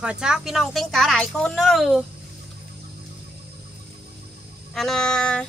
khỏi sao cái nòng tinh đại con nữa. Anh à,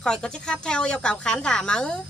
khỏi có chiếc khắp theo yêu cầu khán giả mắng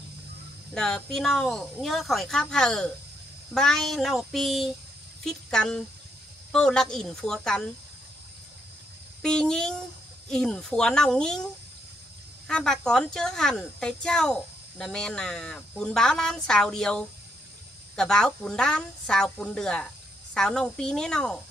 là pi nhớ khỏi khắp hở. Bay nòng pi phít cắn. Vô lạc ỉn phúa cắn. Pi nhinh ỉn phúa nòng nhinh. Hai bà con chưa hẳn tới cháu là mẹ là bún báo lan xào điều. Cả báo bún đan xào bún đửa. Xào nòng pi nế nòng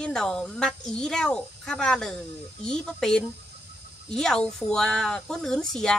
trên đầu mặc ý đeo khá ba lờ ý bắp bền ý ầu phùa quân ướn xìa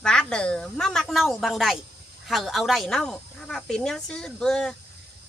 và lờ má mặc nong bằng đẩy hở ầu đẩy nong khá ba bền nhau sư vừa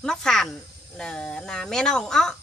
mắc phản là là mẹ nong ó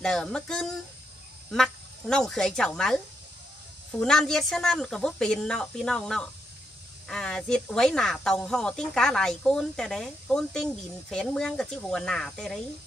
lờ mắc cưng mặc nong khởi chảo máu phù nan diệt sẽ nan cả bút bền nọ bì nong nọ à diệt quấy nà tổng hò tiếng cá lại côn thế đấy côn tiếng bìn phén mương cái chữ hùa nà thế đấy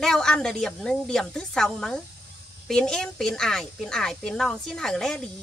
แล้วอันเดียมหนึ่งเดียมที่สองมั้งเป็นเอ็มเป็นอายเป็นอายเป็นน้องสิ้นหาแลดี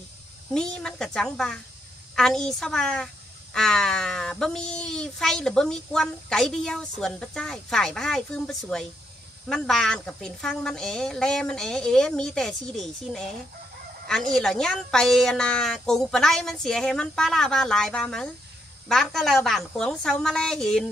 มีมันกระจังบาอันอีสบาอ่าบ่มีไฟหรือบ่มีกวนไก่เดียวส่วนพระจ้าฝ่ายบ้ายฟื้นประสวย มันบานกับเป็นฟังมันเอแลมันเอเอมีแต่ชีเดชินเออันอีเหล่ายันไปนากุงปลายมันเสียให้มันปลาลาบาลายบามั้งบ้านก็เลยบ้านขวงเสามาแลหิน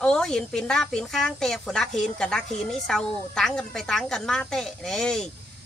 โอ้เห็นเป็นด้าเป็นข้างแต่ฝนดักเห็นกับดักเห็นนี่เศร้าตั้งกันไปตั้งกันมาเตะเลย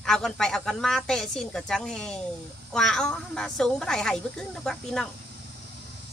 เอากันไปเอากันมาเตะสินกับจังแหงว่าอ๋อมาสูงบ่ได้ให้บ่ขึ้นนะว่าพี่น้อง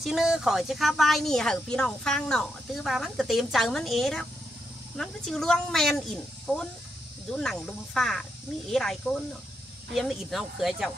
สิเนอขอจะข้าบายนี่เหอะพี่น้องฟังเนาะตื้อว่ามันก็เต็มใจมันเอ๋แล้วมันก็ชื่อล่วงแมนอินโคนดูหนังดุมฟ้ามีเอ๋หลายคนเยี่ยมอินน้องเขือเจ้า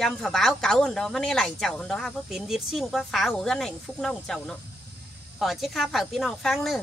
จำฝาบ้าเก่าอันดอมันนี่ไหลเจ้าอันดอเพราะเป็นดิดสิ้นก็ฟ้าหัวกันแห่งฟุกน้องเจ้าเนาะ ขอจะขับเผาพี่น้องฟังเนอะ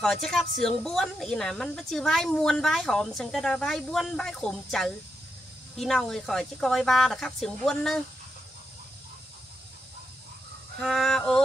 ขอจะขับเสียงบ้วนอีน่ะมันชื่อใบมวนใบหอมฉันก็ได้ใบบ้วนใบขมเจอพี่น้องเลยขอจะกอยบาละครับเสียงบ้วนเนอะฮาโอ้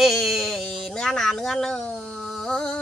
ยเนื้อหนาเนื้อเนย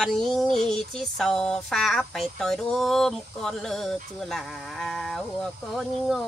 quan nhìn chỉ sò phá phải tỏi đôm con lơ chưa là hùa có ngồi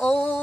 ôi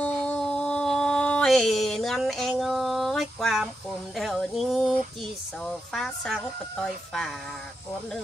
năn em ơi quam cùng đều nhưng chỉ sò phá sáng phải tỏi phá con lơ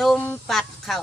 ดมปัดเข่า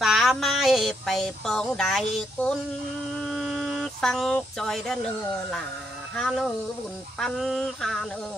ป่าไม้ไปปองใดกุนฟังจอยได้เนื้อหลาฮาเนื้อบุญปันฮาเนื้อโอ้ยควรยิงหน้าเป็นแต่สูว่าเป็นแต่ฝุ่นเดหั phăng trời đen nửa là hà nửa bùn pan hà nửa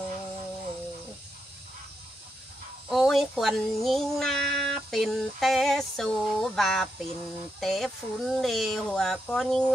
ôi quần nhìn na pin té số và pin té phun để hòa con nhưng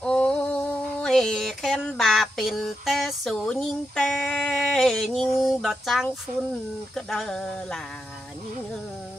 ôi khen bà pin té số nhìn té nhìn bọt trang phun cứ đờ là nhìn ơi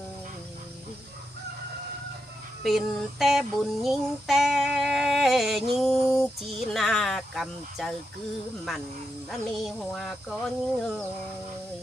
Pin te bùn nhìn te nhìn chi na cầm chờ cứ mặn đi hoa con người.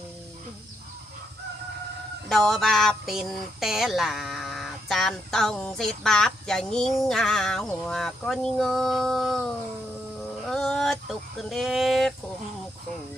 Đò và pin te là chan tông dệt bát và nhìn à hoa con người tục đê khủng khủng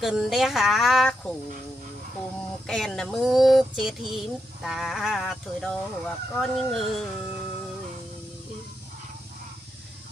cần đê há khủng cùng kèn là mưa chia thím ta thổi đồ con người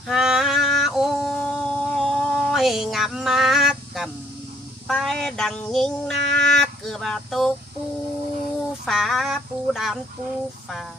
ha ôi, ngắm ma cầm bay đằng nhìn na cửa bà tô pu phá, pu đám pu phá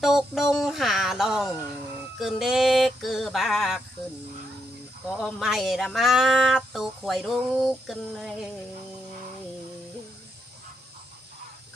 tốt đông hà lòng, cơn đê cơ bà khẩn. Có mày là ma tốt khỏe đúng cơn này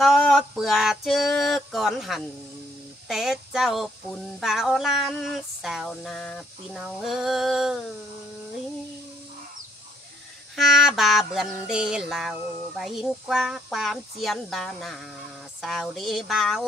có bữa chứ con hẳn té cháu bùn bao lan sao nà phi nào ơi ha bà bườn đi lào bà hin qua quám chiến bà nà sao đi bão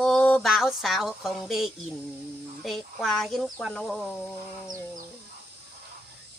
bão sao không đi in để qua hin qua nô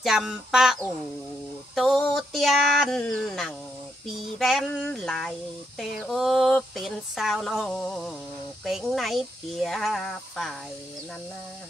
chăm pa ủ tô tiên nặng pi bén lại tê tiền sao nó kính này kia phải năn à.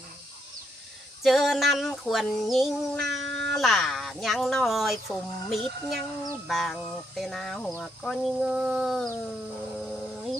chớ năn khuẩn nhìn na là nhang nồi phùng mít nhang bằng tên nào hòa con ơi.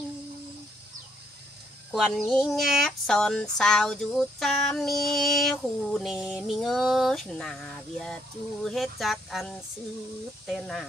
Quần nhí nghe son sao chú cha mẹ hù nè mình ơi, nà việt chú hết chắc ăn sư tên nào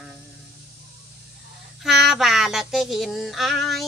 ha bà là cái hiền ai,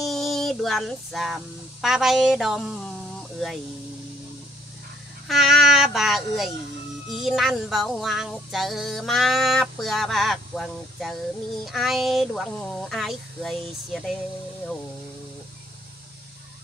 đoán giảm ba bay đom ơi ha bà ơi y năn vào hoàng chờ ma bừa ba quăng chờ mi ai đoán ai khơi xia đều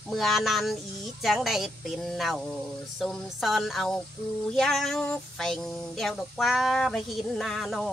mưa nan ý chẳng đầy tiền nào, xùm son ao cu giang phèn đeo được qua bay hiền na no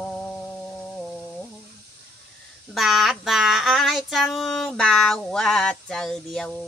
bà và ai chăng bà hòa chờ điều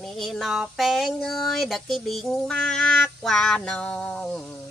ni nó bé ngơi được cái đỉnh ma qua nồng.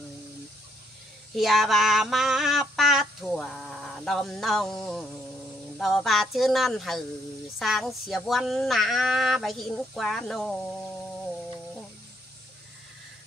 Hià bà ma pa thua đom nồng, đò bà chưa năn hử sang xìa văn nã bà hín qua nồng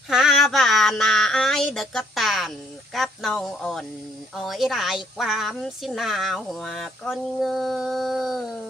ha và na ai được tàn cắp nâu ổn, ôi đại quám xin nào hòa con ngơ.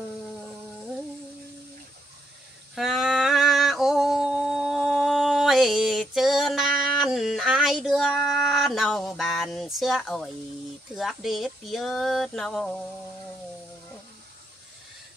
Ha, ôi chưa nan, ai đưa nâu bàn xưa ổi, thước đế biết nâu.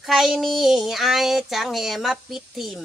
Khay ni ai chẳng hề mà biết tìm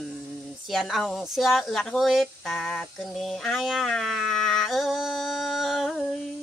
xiên ông xưa ướt hôi, ta cần đi ai à ơi.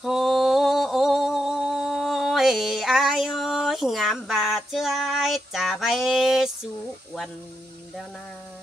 Hồ ôi, ai ơi, ngắm bà chưa ai trả vay su quần đâu na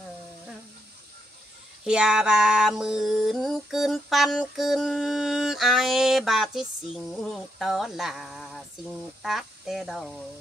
hià bà mướn cơn phân cơn, ai bà chỉ xin to là xin tát tê đầu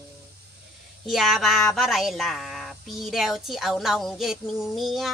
hià ba bà đây là pi đeo chỉ áo nòng dệt mình nia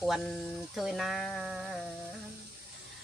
quần thôi na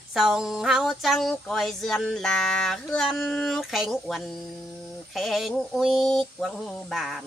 sông hao trăng coi dườn là hương khánh quần khánh uy quăng bản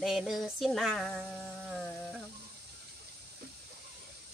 để nữ xin na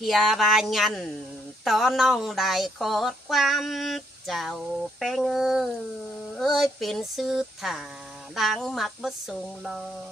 kia ba nhằn to nong đại khót quam. Chào pe ngơ ơi phiền sư thả đang mặc bất sùng lo,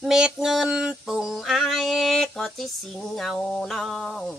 mệt ngân bùng ai có chỉ xin ngầu nong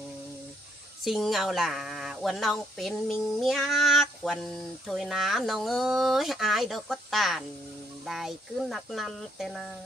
xin ngầu là quần nong phiền mình miác. Quần thôi ná nong ơi ai đâu có tàn. Đại cứ nặc năn tên nào?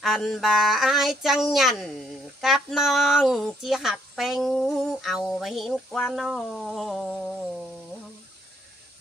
Ăn bà ai chẳng nhằn, cáp non chỉ hạt bánh ầu và hiến qua nó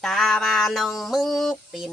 ta bà nong mưng pin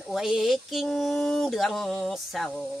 uế kinh đường sầu,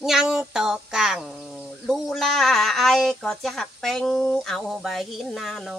nhăng to càng lu la ai có chỉ hạt bánh ầu và hiến na nó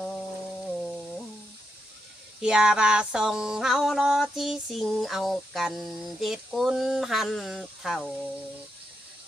hià ba sông hao lo chi sinh ao cần dệt côn hàn thầu.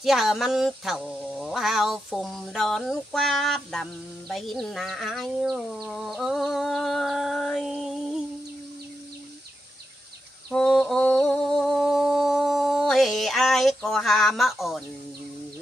Chia măn thầu, hao phùm đón qua đầm bấy nà ơi hô ôi ai có hà mà ổn?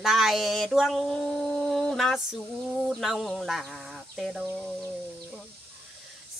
Lại đuông mà su nông là tê đôi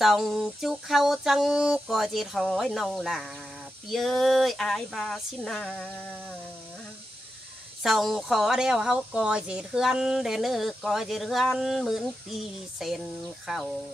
xong chú khâu trăng có gì hỏi nông là ơi, ai ba xin à? Xong khó đeo hao coi gì thương để nữ coi gì thương mướn pi sen khẩu.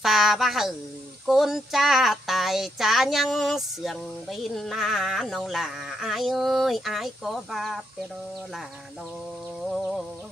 Pha ba hử, côn cha tài cha nhăng, sườn bên na nông là ai ơi, ai có ba pero là đồ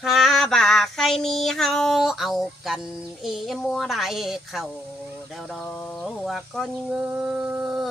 ha bà khai ni hao ao cần y mua đại khẩu, đeo đó hoa con người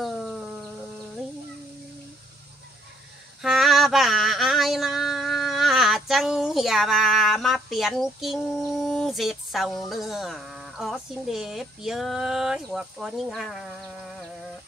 ha bà ai na chẳng hiểu bà mà biến kinh dệt sòng nữa ó xin để ơi hoặc con à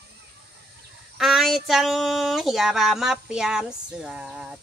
ai chăng hià bà mập piam sửa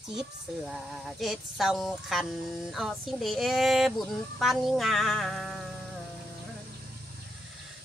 chip sửa, chết sông khăn, o xin để bùn pan ngà.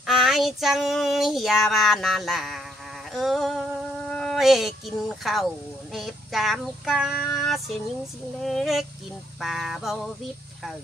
Ai chăng hià bà nà là ơi, kín khẩu, nếp chám cá xin những xin lễ kín bà bao vít thời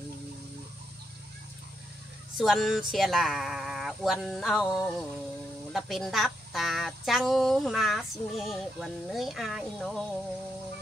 xuân sẽ là uẩn ông สิเล็กกินป่าเบาวิทย์เถอส่วนเสียหลาอ้วนเอาละเป็นดับตาจังมาสิเมอ้วันเนยอายน้อง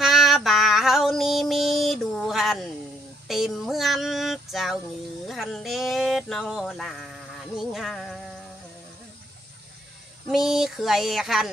ห้าบ่าวนี้มีดูหัน เต็มเมือนเจ้าหยือหันเด็ดนอลานี่งา มีเขื่อยขัน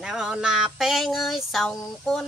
แนวนาแป้งเอ้ยสองคน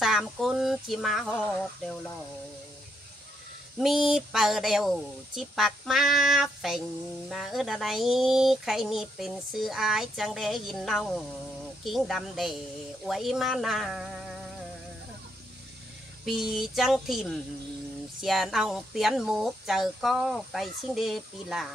สามคนที่มาหอกเดียวรอมีเปิดเดียวจิปักมาแฝงมาเออใดใครนี่เป็นซื้ออายจังได้ยินน้องกิ้ mi bờ đều chỉ bạc ma phèn mà ở đây khai ni bên sư ai chẳng để gìn nông kiến đầm để quấy ma na vì chẳng thìm xe nông biến mục chờ có phải xin đề bì là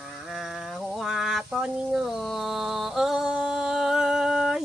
hoa có người. ơi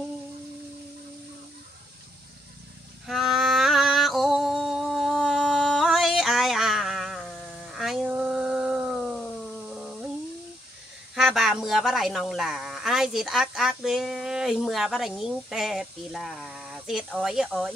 mưa bắt đại nòng là ai giết ác ác đấy mưa bắt đại nhính tè thì là giết ói ói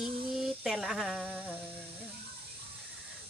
tên à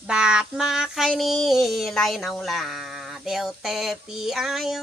bạt ma khay ni lại nòng là đều tè vì ai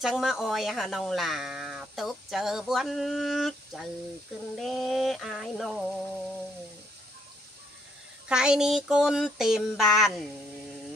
chẳng mà oi hà nòng là tốt chờ buôn chờ cưng đê ai nô. Khai ni côn tìm bàn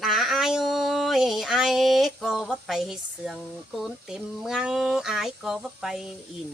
à ai ơi ai có vấp phải sương côn tìm ngang, ai có vấp phải in.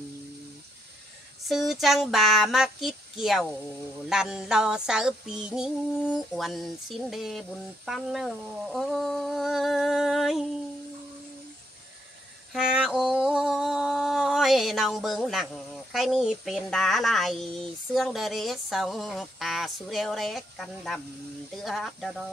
Sư trang bà mà kít kiều lần lo sa pi nhính uẩn xin đề bùn pan ơi ha ôi, nòng bướng lặng, khai ni bên đá lại xương đê sông ta su đeo đê căn đầm, đưa hát đo đó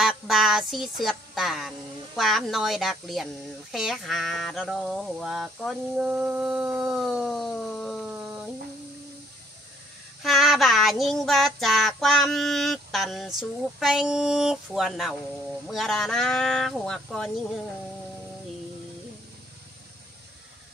hạc bà si sượt tàn, quam noi đặc liền khé hà đồ hùa con ngơi. Hà bà nhìn bà trà quam tàn su phanh, phùa nầu mưa ra na hùa con ngơi.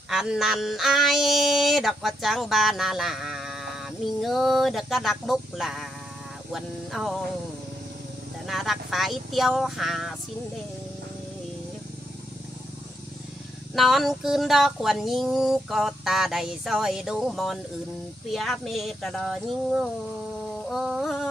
Anh năn ai, đọc qua trang bà na là, mình ngơ được cả đặc bốc là quần ông là đặc phải tiêu, hà xin đề. Non cơn đó quần nhìn có ta đầy rồi đâu mòn ưn phía mê ta đó nhìn ơi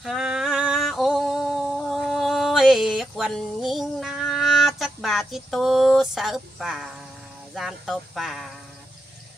ha ôi, quần nhìn na, chắc bà chỉ tô sợ bà, gian tô bà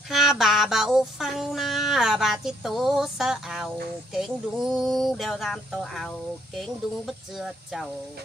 ha, bà bà ô phăng na, bà thì tố sơ ảo, kén đúng đeo ram to ảo, kén đúng bất dưa chầu.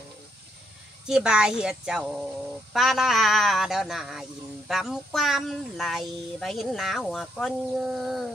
Chi bà hiệt chầu ba la đeo nà in bám quam lại, bà hiến ná hòa con nhớ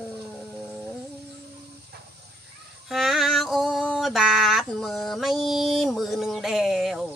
ha, ôi, bà mờ mây mờ nừng đeo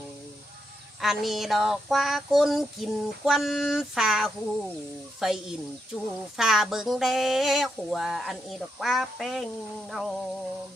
anh nì đó qua côn kín quan pha hù phải in chu pha bưng đé hùa anh nì đó qua beng nâu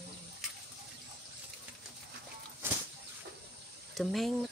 từ mình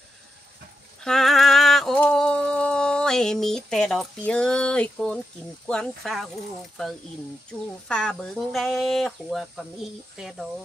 ha ôi, mi tè đó pi ơi, côn kín quan pha hù phải in chu pha bưng đé hùa còn mi tè đó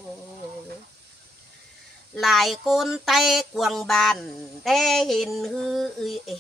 lại côn tay quàng bàn đe hình hư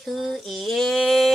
hư ý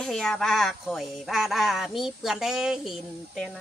hè ba khỏi ba đa, mi bươn đe hình tên.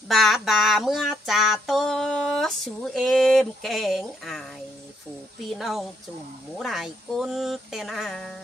Bà bà mưa trà tô sú em kén ải phủ pin ông chùm mũ lại côn tên. À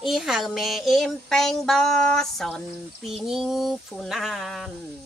y hờ mẹ em bang bo sòn pi nhìn phù nan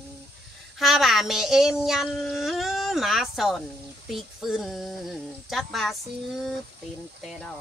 ha bà mẹ em nhăn, má sòn tịt phun chắc bà sư pin tè đò.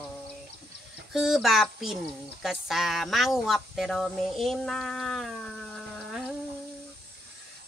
Cứ bà pin cả xà mang ngoạp tè mẹ em na.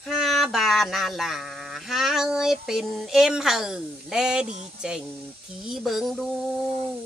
Ha bà na là ha ơi pin em hờ, lê đi chành thí bướng đu.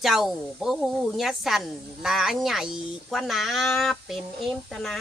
Chầu bố nhá sành là nhảy qua na pin em ta na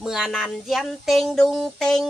mưa nàn gian tinh đung tinh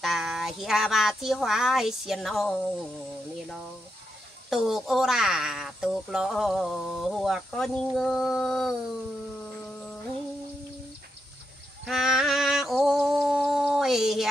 ta hi ba chi hoa hi xiên ông ni lo tục ô ra tục lo hùa có những ơi ha ôi hi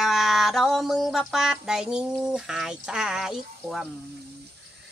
đó mưng ba phát đầy những hài cha ít quầm.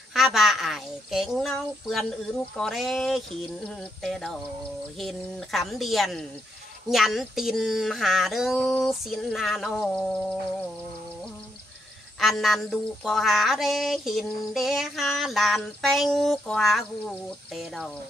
Ha bà ải cánh nong phườn ướn có đê hình tê đồ hình khám điền nhắn tin hà đương xin hà nô. Anh ăn đủ có hà đê hình đê hà làn bánh quá hù tê đầu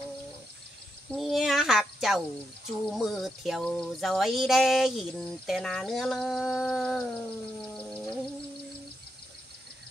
nghe hạc chầu chu mưa thiểu rồi đê hình tê nà nữa nữa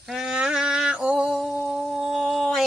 à ôi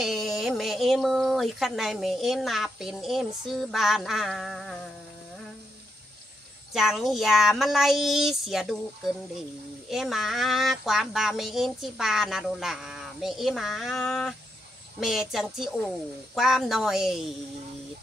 mẹ em ơi khăn này mẹ em nạp tiền em sư bà à chẳng ya malay xia du cần để em à quan ba mẹ em chỉ ba nà đô la mẹ em à mẹ chẳng chỉ ủ quan nói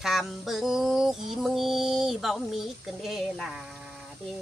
tham bưng ý mưng bảo mi cần để là đi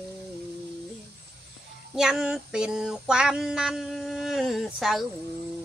nhân tiền quam năn sao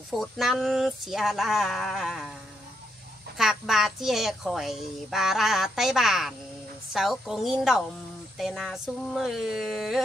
phụt năn sia là. Khạc bà chia khỏi ba ra tây bản sáu cô nghìn đồng tê na sum ơi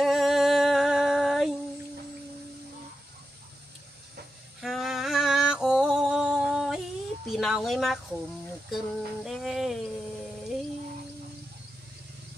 ha, ôi pì nào người mà khủng cưng đê.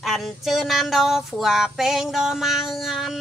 Ăn chơi nan đo phùa à, peng đo mang ăn.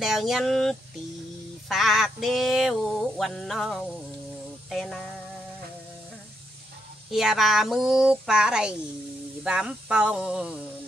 Đèo nhân tì phạc đều quần nong tê na ya ba mưu phá đầy bám phong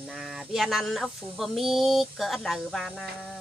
pong bia nan ở phủ bờ mi cỡ lờ và na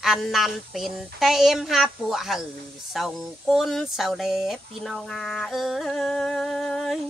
ăn nan tiền tay em ha, bùa hử sòng côn sầu đẹp pino nga ơi.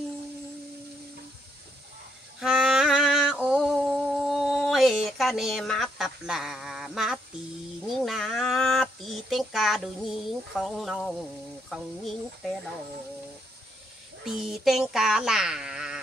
Ha, ôi, ca nè má tập là má tì nhưng na, tì tên ca đồ nhìn không nồng không nhìn tê đồ tì tên cá là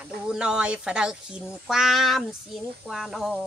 đủ nói phải đâu xin quam, xin qua nó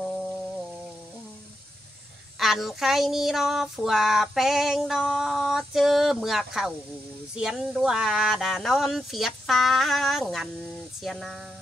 ăn khay ni nó phùa beng nó chớ mưa khẩu, diễn đua đã non phiết phá ngàn xiên à.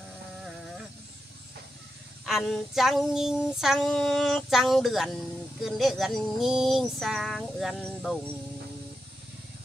Ăn trăng nhìn sang trăng đường cơn để gần nhìn sang ươn bùng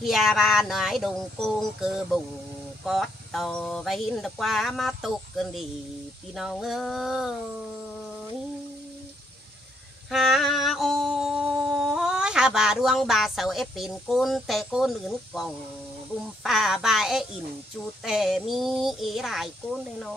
hià bà nói đồng cung cơ bùng าเสียนดัวดานอนเฟียดฟ้างันเสียนาอันจังยิงสังจังเดือนเกินได้เอือนยิงสร้างเอือนบุงเฮียบาหน่อยดงกุ้งเกือบุงกอด tò và hin được qua mà tục cần đi pi nó ơi ha ôi ha bà đuông bà sầu ép pin côn tè côn ứng còng bùm pha bà e in chu tè mi ý lại côn đây nó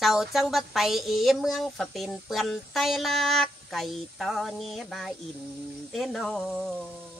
sầu chẳng bắt bay ý mương phà pin bươn tay lạc cày to nhé bà in đến nó อันนี้ปีหักหลายิงอาใส่ก้นเงยมาสิดบาปล่าวันนองฟันฟ้าหัวเฮือนขึ้นเดนอโอ้ยปีนี้เกยดวงบ่ามึงอักจันนันนาเ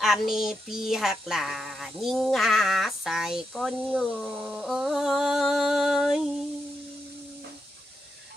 anh bi hát là nhìn à xài con người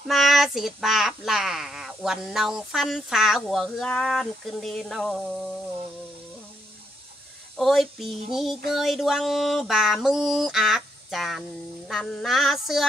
mà dịt bạp là quần nồng phân phá của hương cưng đi ôi pì ni ngơi đuông bà mưng ác chàn năn na xưa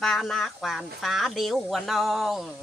bà na khoản phá điếu của nong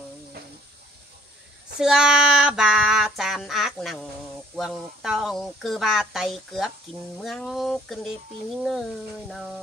xưa bà chan ác nặng quăng tông cứ ba tay cướp kín mương cơn đi pi ngơi nó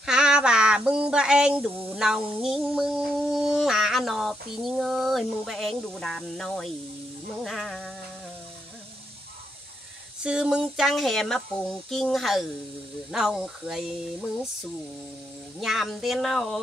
ha bà mừng bà anh đủ nòng nhưng mưng à nó pi ngơi mừng bà anh đủ đàn nồi mưng à sư mưng trăng hè mà bùng kinh hử nòng khơi mưng sù nhàm thế nào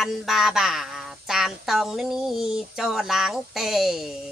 มึงบาเองดูดานน้อยมึงอ่าซื้อมึงจังแห่มาปุ่งกิ้งเห่อน้องเคยมึงสู่ยามเดนอ ăn bà bà chàn tông ni cho láng tề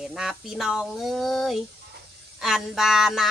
na pi nong ơi ăn bà na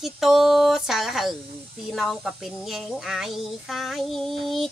chi tô sợ hử pi nong cóเป็นแยงไอคาย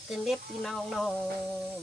ขึ้นเล็บพี่น้องนอง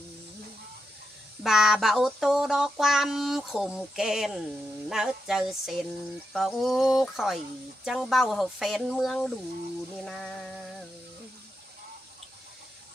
บาบาโอโตดอความข่มเกนเนื้อเจอเส้นปองข่อยจังเบาหัวแฟนเมืองดูนี่นา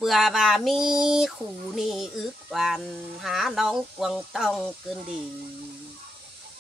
เปื่อบามีขู่นี่อึกวันหาน้องกวงต้องเกินดี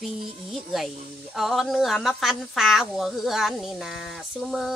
ปีอีเอื่อยอ้อเนื้อมาฟันฟ้าหัวเฮือนนี่นาซุเมอ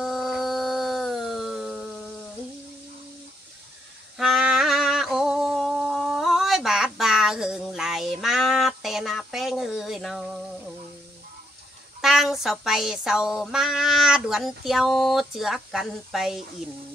หาโอ้ยบาดบาหึงไหลมาแต่นาแป้งเอ้ยน้องตั้งเสาไปเสามาดวนเที่ยวเจือกันไปอินนัน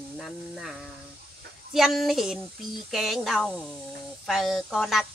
chân hình pi keng đồng phờ có lạc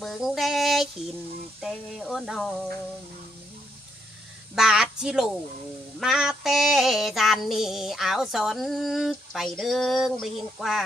bướng đe hình tê ô nồng. Bát chi lù ma tê dàn nì, áo xón phải đường bên qua.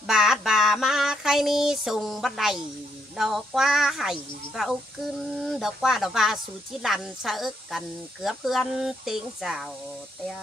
Bát bà ma khai ni sùng bắt đầy đò qua hải và cưng. Đò qua đò và sù chi làm sợ cần cướp hơn tiếng rào tia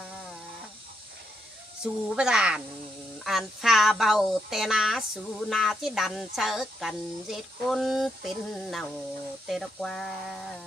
su bà giàn an pha bầu tê na, su na chỉ đàn sợ cần giết con pin nào, tê đó qua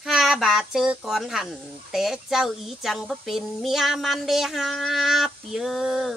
ha, bà chơi con hẳn té cháu ý chẳng bất pin mía man đê ha piơ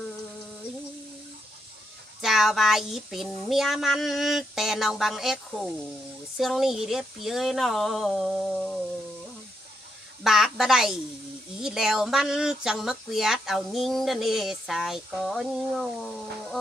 chào bà ý pin mía man tê nông bằng ép khủ, xương ni đê piơ nó. Bạc bà đầy ที่แล้วมันจังมะเกวียดเอายิงเดนเอสายก้อนโอ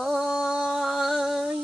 ย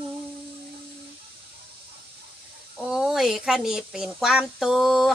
โอ้ยคันนี้เป็นความโต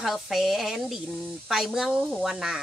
เฮาแฟนดินไปเมืองหัวหนา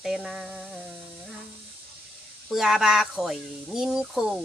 เตนาเปือบาข่อยนินขู่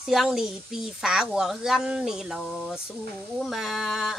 เสียงนี่ปีฝาหัวเฮือนนี่หล่อสู้มา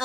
เอ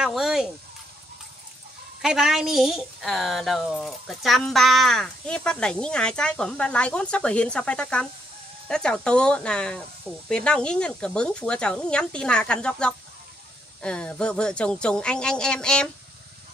nào ơi? Khai bài nỉ ờ đồ cả trăm ba. Khi bắt lấy những ngày trai của bà lại con sắp ở hiền sắp phải ta cắn. Đó cháu tô là phủ việt nam nghĩ ngân cả bứng phùa cháu nhắn tin hà cắn dọc dọc. Ờ, vợ vợ chồng chồng anh anh em em.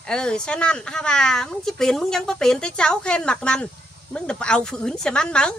Ờ, ừ sẽ năn ha bà mừng chỉ tiền mừng nhắn có tiền tới cháu khen mặt năn mừng được ảo phụ ứng xe mắn mớ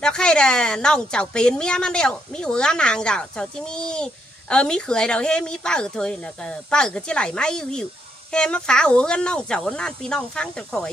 đó khai là nòng cháu tiền mi ăn ăn đều mi uống ăn hàng rồi cháu chỉ mi มันมั้งแล้วใครเดน้องเจ้าเป็นมีเดียวมีหัวนาเจ้าเจ้าเออมีเขยเราเฮมีป้าเออป้าก็จะไหลไม่หิวหิวเฮมาฝาหัวเฮือนน้องเจ้านั่นพี่น้องฟังจะข่อย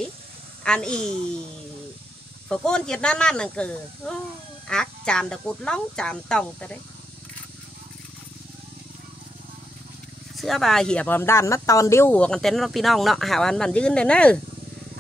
อันอีฝกโกนเจ็ดนั่นนั่นนั่นเกิดอักจามตะกุดล้องจามตองแต่ได้เสื้อบาเหี่ยบอมด้านมาตอนเดียวหัวกันเต้นเราพี่น้องเนาะหาวันบันยืนเด้อเนอะ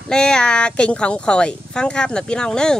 และอ่ากิ่งของข่อย ฟังครับนะพี่น้องเนอะ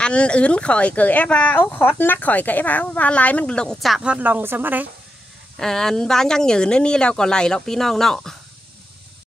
ăn ướn khỏi cái vào khót nắc khỏi cái vào và lái mình lụng chạm hót lòng xem bắt đấy, à, và nhắc nhở nên đi leo cỏ lầy lọ pi nong nọ.